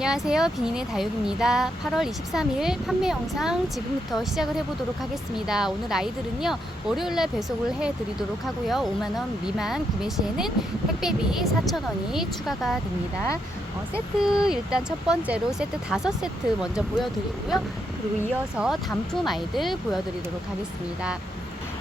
안녕하세요. 비닌의 다육입니다. 8월 23일 판매 영상 지금부터 시작을 해보도록 하겠습니다. 오늘 아이들은요, 월요일날 배송을 해드리도록 하고요. 5만원 미만 구매 시에는 택배비 4,000원이 추가가 됩니다. 어, 세트 일단 첫 번째로 세트 5세트 먼저 보여드리고요. 그리고 이어서 단품 아이들 보여드리도록 하겠습니다.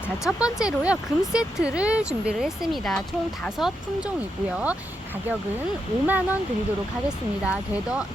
자, 첫 번째로요, 금 세트를 준비를 했습니다. 총 다섯 품종이고요. 가격은 5만원 드리도록 하겠습니다.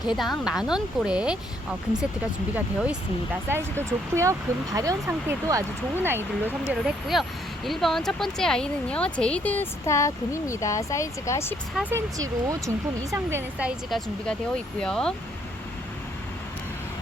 개당 만원 꼴에 어, 금 세트가 준비가 되어 있습니다. 사이즈도 좋고요. 금 발현 상태도 아주 좋은 아이들로 선별을 했고요. 1번 첫 번째 아이는요, 제이드 스타 금입니다. 사이즈가 14cm로 중품 이상 되는 사이즈가 준비가 되어 있고요.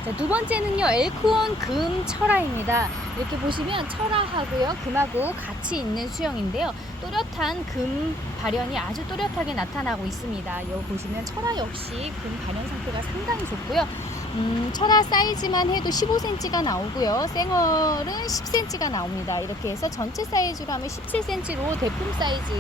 자, 두 번째는요, 엘크온 금 철화입니다. 이렇게 보시면 철화하고요, 금하고 같이 있는 수영인데요. 또렷한 금 발현이 아주 또렷하게 나타나고 있습니다. 여기 보시면 철화 역시 금 발현 상태가 상당히 좋고요. 음, 철화 사이즈만 해도 15cm가 나오고요. 생얼은 10cm가 나옵니다. 이렇게 해서 전체 사이즈로 하면 17cm로 대품 사이즈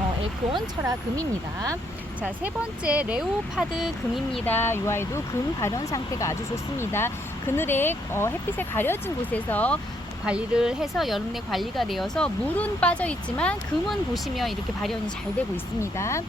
어, 엘크온 철화 금입니다. 자, 세 번째 레오파드 금입니다. 이 아이도 금 발현 상태가 아주 좋습니다. 그늘에 어, 햇빛에 가려진 곳에서 관리를 해서 여름 내 관리가 되어서 물은 빠져 있지만 금은 보시면 이렇게 발현이 잘 되고 있습니다.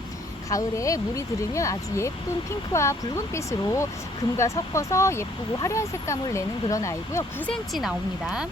가을에 물이 들으면 아주 예쁜 핑크와 붉은빛으로 금과 섞어서 예쁘고 화려한 색감을 내는 그런 아이고요. 9cm 나옵니다.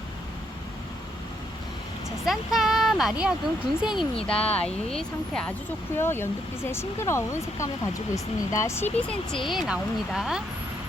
자, 산타 마리아금 군생입니다. 아이 상태 아주 좋고요. 연두빛의 싱그러운 색감을 가지고 있습니다. 12cm 나옵니다.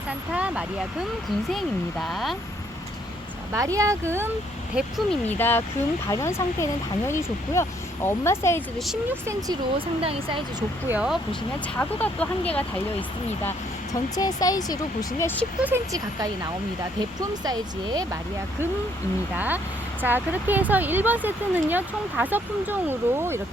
산타 마리아금 군생입니다. 자, 마리아금 대품입니다. 금 발현 상태는 당연히 좋고요. 어, 엄마 사이즈도 16cm로 상당히 사이즈 좋고요. 보시면 자구가 또 한 개가 달려 있습니다. 전체 사이즈로 보시면 19cm 가까이 나옵니다. 대품 사이즈의 마리아 금입니다. 자, 그렇게 해서 1번 세트는요, 총 5품종으로 이렇게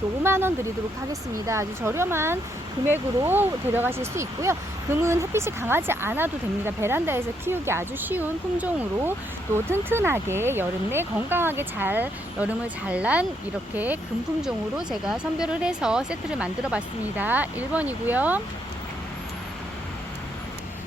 5만원 드리도록 하겠습니다. 아주 저렴한 금액으로 데려가실 수 있고요. 금은 햇빛이 강하지 않아도 됩니다. 베란다에서 키우기 아주 쉬운 품종으로 또 튼튼하게 여름 내 건강하게 잘 여름을 잘난 이렇게 금 품종으로 제가 선별을 해서 세트를 만들어 봤습니다. 1번이고요.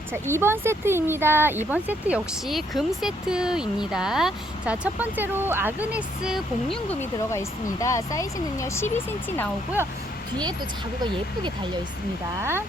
자, 2번 세트입니다. 2번 세트 역시 금 세트입니다. 자, 첫 번째로 아그네스 복륜금이 들어가 있습니다. 사이즈는요, 12cm 나오고요. 뒤에 또 자구가 예쁘게 달려 있습니다.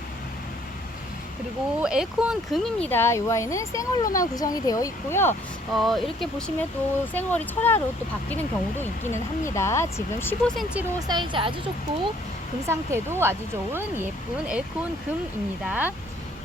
그리고 엘콘 금입니다. 이 아이는 생얼로만 구성이 되어 있고요. 어, 이렇게 보시면 또 생얼이 철화로 또 바뀌는 경우도 있기는 합니다. 지금 15cm로 사이즈 아주 좋고 금 상태도 아주 좋은 예쁜 엘콘 금입니다.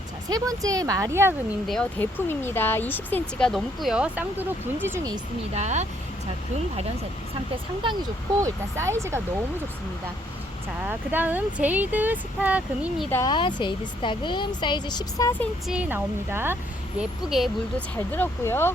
자, 세 번째 마리아 금인데요. 대품입니다. 20cm가 넘고요. 쌍두로 분지 중에 있습니다. 자, 금 발현 상태 상당히 좋고 일단 사이즈가 너무 좋습니다. 자, 그 다음 제이드 스타 금입니다. 제이드 스타 금 사이즈 14cm 나옵니다. 예쁘게 물도 잘 들었고요.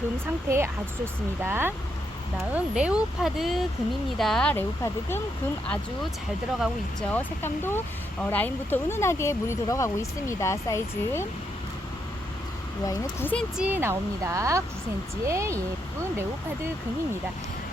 금 상태 아주 좋습니다. 그 다음 레오파드 금입니다. 레오파드 금, 금 아주 잘 들어가고 있죠. 색감도 어, 라인부터 은은하게 물이 들어가고 있습니다. 사이즈. 이 아이는 9cm 나옵니다. 9cm의 예쁜 레오파드 금입니다.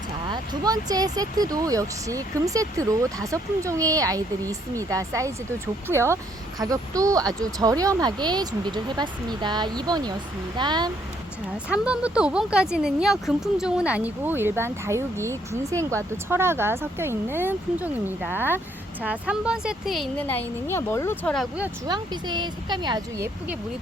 자, 두 번째 세트도 역시 금 세트로 다섯 품종의 아이들이 있습니다. 사이즈도 좋고요. 가격도 아주 저렴하게 준비를 해봤습니다. 2번이었습니다. 자, 3번부터 5번까지는요, 금품종은 아니고 일반 다육이 군생과 또 철화가 섞여 있는 품종입니다. 자, 3번 세트에 있는 아이는요, 멀로 철하고요. 주황빛의 색감이 아주 예쁘게 물이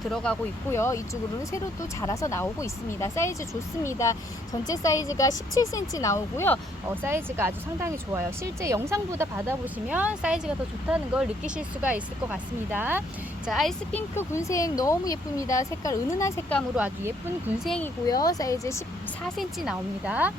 들어가고 있고요. 이쪽으로는 새로 또 자라서 나오고 있습니다. 사이즈 좋습니다. 전체 사이즈가 17cm 나오고요. 어, 사이즈가 아주 상당히 좋아요. 실제 영상보다 받아보시면 사이즈가 더 좋다는 걸 느끼실 수가 있을 것 같습니다. 자, 아이스 핑크 군생 너무 예쁩니다. 색깔 은은한 색감으로 아주 예쁜 군생이고요. 사이즈 14cm 나옵니다.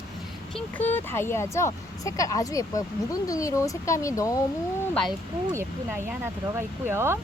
핑크 다이아죠. 색깔 아주 예뻐요. 묵은둥이로 색감이 너무 맑고 예쁜 아이 하나 들어가 있고요.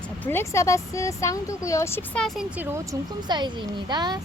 자, 블랙 사바스 쌍두고요. 14cm로 중품 사이즈입니다.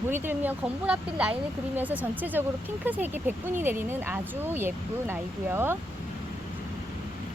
물이 들면 검보랏빛 라인을 그리면서 전체적으로 핑크색이 백분이 내리는 아주 예쁜 아이고요.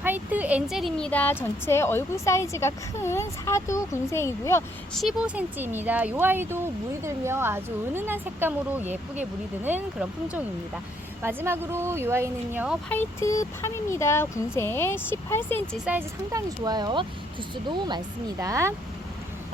화이트 엔젤입니다. 전체 얼굴 사이즈가 큰 사두 군생이고요. 15cm입니다. 이 아이도 물이 들며 아주 은은한 색감으로 예쁘게 물이 드는 그런 품종입니다. 마지막으로 이 아이는요 화이트 팜입니다. 군생 18cm 사이즈 상당히 좋아요. 두수도 많습니다.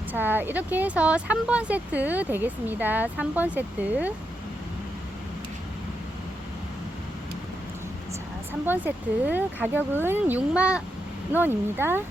자 이렇게 해서 3번 세트 되겠습니다. 3번 세트 자 3번 세트 가격은 6만 원입니다.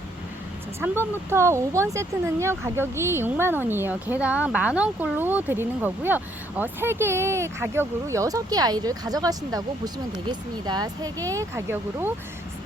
자, 3번부터 5번 세트는요 가격이 6만 원이에요. 개당 만 원꼴로 드리는 거고요. 어, 3개 가격으로 6개 아이를 가져가신다고 보시면 되겠습니다. 3개 가격으로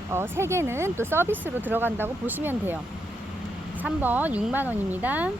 어, 3개는 또 서비스로 들어간다고 보시면 돼요. 3번 6만 원입니다.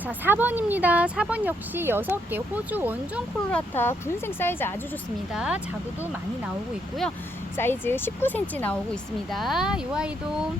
자, 4번입니다. 4번 역시 6개 호주 원종 콜로라타 군생 사이즈 아주 좋습니다. 자구도 많이 나오고 있고요. 사이즈 19cm 나오고 있습니다. 이 아이도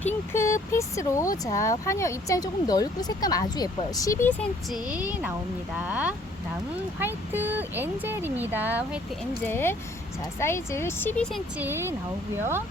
핑크 피스로 자 환여 입장이 조금 넓고 색감 아주 예뻐요. 12cm 나옵니다. 다음 화이트 엔젤입니다. 화이트 엔젤. 자 사이즈 12cm 나오고요.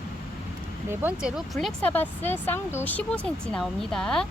네 번째로 블랙 사바스 쌍두 15cm 나옵니다.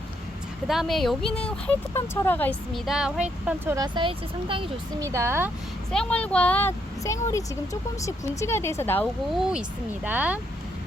그 다음에 여기는 화이트팜 철화가 있습니다. 화이트팜 철화 사이즈 상당히 좋습니다. 생얼과 생얼이 지금 조금씩 분지가 돼서 나오고 있습니다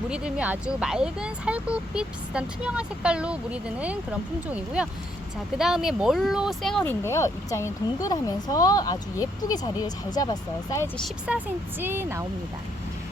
물이 들면 아주 맑은 살구빛 비슷한 투명한 색깔로 물이 드는 그런 품종이고요. 자, 그 다음에 멀로 쌩얼인데요. 입장이 동글하면서 아주 예쁘게 자리를 잘 잡았어요. 사이즈 14cm 나옵니다.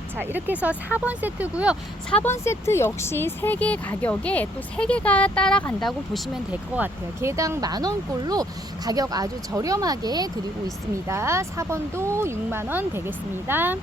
자, 이렇게 해서 4번 세트고요. 4번 세트 역시 3개 가격에 또 3개가 따라간다고 보시면 될 것 같아요. 개당 만원꼴로 가격 아주 저렴하게 드리고 있습니다. 4번도 6만원 되겠습니다.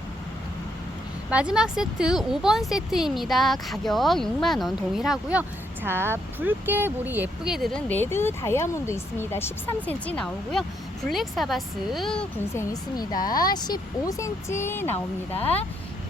마지막 세트 5번 세트입니다. 가격 6만원 동일하고요. 자, 붉게 물이 예쁘게 들은 레드 다이아몬드 있습니다. 13cm 나오고요. 블랙 사바스 군생 있습니다. 15cm 나옵니다.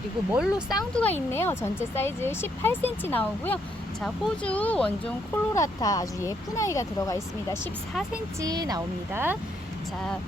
그리고 멀로 쌍두가 있네요. 전체 사이즈 18cm 나오고요. 자, 호주 원종 콜로라타 아주 예쁜 아이가 들어가 있습니다. 14cm 나옵니다. 자,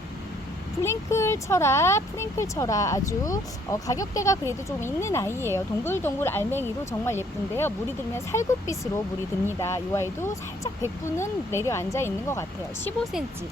프링클 철아, 프링클 철아 아주 어, 가격대가 그래도 좀 있는 아이예요. 동글동글 알맹이로 정말 예쁜데요. 물이 들면 살구빛으로 물이 듭니다. 이 아이도 살짝 백구는 내려앉아 있는 것 같아요. 15cm.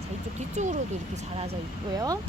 자, 이쪽 뒤쪽으로도 이렇게 자라져 있고요.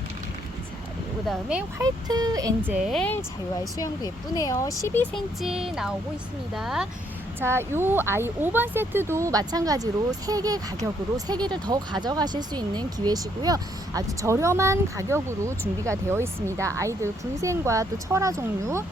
자, 그 다음에 화이트 엔젤. 자, 이 아이 수영도 예쁘네요. 12cm 나오고 있습니다. 자, 요 아이 5번 세트도 마찬가지로 3개 가격으로 3개를 더 가져가실 수 있는 기회시고요. 아주 저렴한 가격으로 준비가 되어 있습니다. 아이들 군생과 또 철화 종류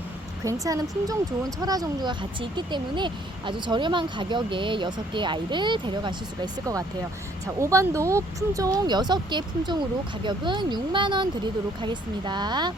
괜찮은 품종 좋은 철화 종류가 같이 있기 때문에 아주 저렴한 가격에 6개의 아이를 데려가실 수가 있을 것 같아요. 자, 5번도 품종 6개 품종으로 가격은 6만원 드리도록 하겠습니다.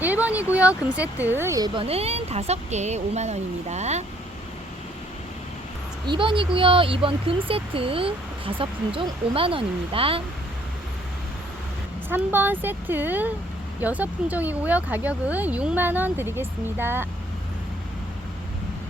1번이고요. 금 세트 1번은 5개 5만원입니다. 2번이고요. 2번 금 세트 5품종 5만원입니다. 3번 세트 6품종이고요. 가격은 6만원 드리겠습니다.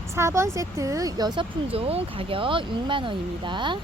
4번 세트 6품종 가격 6만원입니다.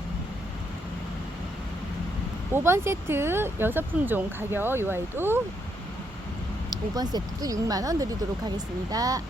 5번 세트 6품종 가격 요 아이도 5번 세트도 6만원 드리도록 하겠습니다.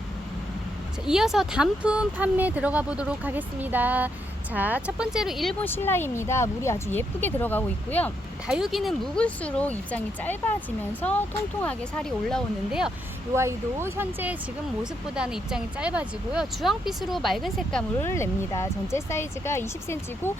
자, 이어서 단품 판매 들어가 보도록 하겠습니다. 자, 첫 번째로 일본 신라입니다. 물이 아주 예쁘게 들어가고 있고요. 다육이는 묵을수록 입장이 짧아지면서 통통하게 살이 올라오는데요. 이 아이도 현재 지금 모습보다는 입장이 짧아지고요. 주황빛으로 맑은 색감을 냅니다. 전체 사이즈가 20cm고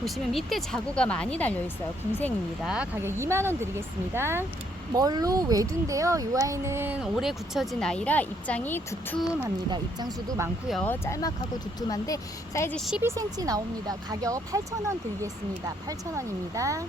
보시면 밑에 자구가 많이 달려 있어요. 군생입니다. 가격 2만 원 드리겠습니다. 멀로 외두인데요. 이 아이는 올해 굳혀진 아이라 입장이 두툼합니다. 입장수도 많고요. 짤막하고 두툼한데 사이즈 12cm 나옵니다. 가격 8,000원 드리겠습니다. 8,000원입니다.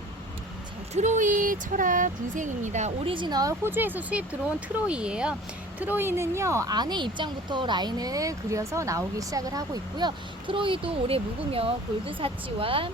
트로이 철학 군생입니다. 오리지널 호주에서 수입 들어온 트로이예요. 트로이는요 안에 입장부터 라인을 그려서 나오기 시작을 하고 있고요. 트로이도 올해 묵으며 골드 사치와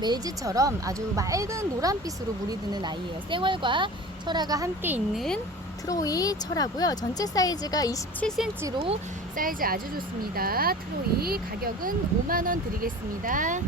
멜지처럼 아주 맑은 노란빛으로 물이 드는 아이예요. 생얼과 철화가 함께 있는 트로이 철하고요. 전체 사이즈가 27cm로 사이즈 아주 좋습니다. 트로이 가격은 5만원 드리겠습니다.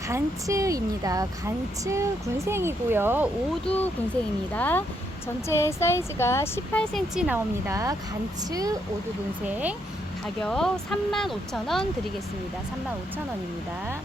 간츠입니다. 간츠 군생이고요. 오두 군생입니다. 전체 사이즈가 18cm 나옵니다. 간츠 오두분생 가격 35,000원 드리겠습니다. 35,000원입니다.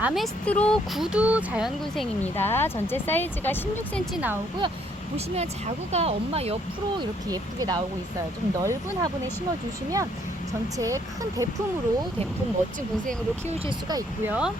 아메스트로 구두 자연군생입니다. 전체 사이즈가 16cm 나오고요. 보시면 자구가 엄마 옆으로 이렇게 예쁘게 나오고 있어요. 좀 넓은 화분에 심어주시면 전체 큰 대품으로 대품 멋진 군생으로 키우실 수가 있고요.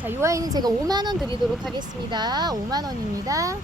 자, 이 아이는 제가 5만 원 드리도록 하겠습니다. 5만 원입니다.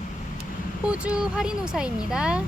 호주 화리노사입니다.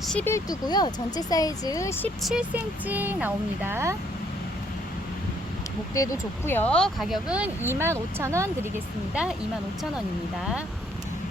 11두고요. 전체 사이즈 17cm 나옵니다. 목대도 좋고요. 가격은 25,000원 드리겠습니다. 25,000원입니다.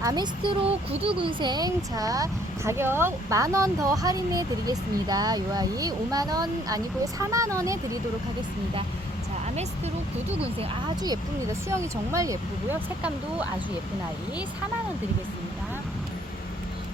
아메스트로 구두 군생 자 가격 만원 더 할인해 드리겠습니다. 요 아이 5만 원 아니고 4만 원에 드리도록 하겠습니다. 자 아메스트로 구두 군생 아주 예쁩니다. 수영이 정말 예쁘고요. 색감도 아주 예쁜 아이 4만 원 드리겠습니다.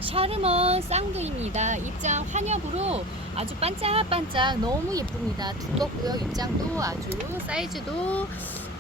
샤르먼 쌍두입니다. 입장 환엽으로 아주 반짝반짝 너무 예쁩니다. 두껍고요. 입장도 아주 사이즈도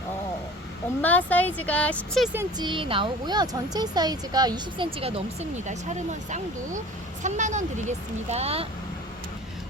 어, 엄마 사이즈가 17cm 나오고요. 전체 사이즈가 20cm가 넘습니다. 샤르먼 쌍두 3만원 드리겠습니다.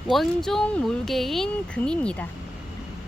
원종 몰개인 금입니다.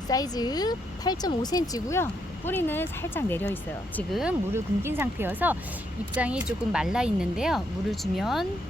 사이즈 8.5cm고요. 뿌리는 살짝 내려 있어요. 지금 물을 굶긴 상태여서 입장이 조금 말라 있는데요. 물을 주면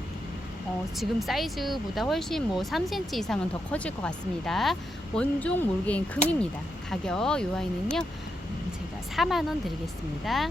어, 지금 사이즈보다 훨씬 뭐 3cm 이상은 더 커질 것 같습니다. 원종 몰개인 금입니다. 가격 요 아이는요. 제가 4만 원 드리겠습니다.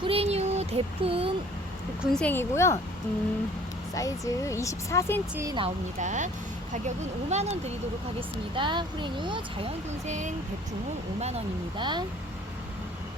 프레뉴 대품 군생이고요. 음, 사이즈 24cm 나옵니다. 가격은 5만 원 드리도록 하겠습니다. 프레뉴 자연군생 대품은 5만 원입니다.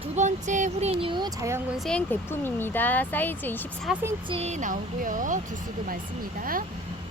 두 번째 후레뉴 자연군생 대품입니다. 사이즈 24cm 나오고요. 두수도 많습니다.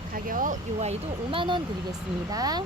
가격 요 아이도 5만 원 드리겠습니다.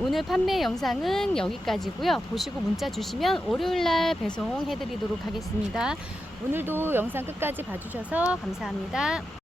오늘 판매 영상은 여기까지고요. 보시고 문자 주시면 월요일 날 배송해 드리도록 하겠습니다. 오늘도 영상 끝까지 봐주셔서 감사합니다.